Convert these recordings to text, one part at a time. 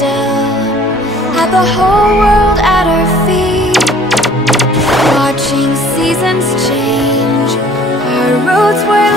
still Had the whole world at our feet. Watching seasons change Our roads were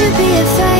should be afraid.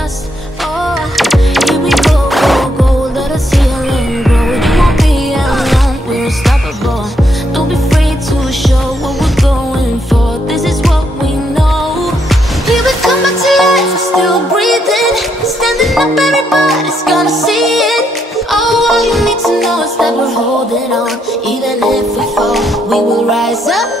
we will rise up.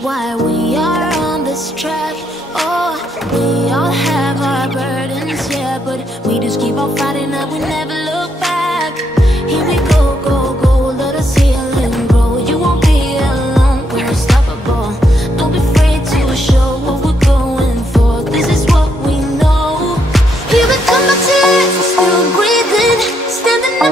why we are on this track. Oh, we all have our burdens, yeah, but we just keep on fighting that we never.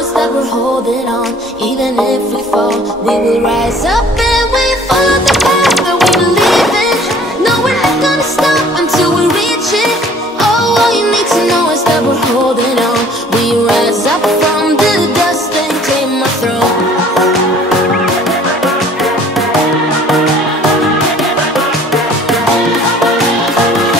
promise that we're holding on. Even if we fall, we will rise up and we follow the path that we believe in. No, we're not gonna stop until we reach it.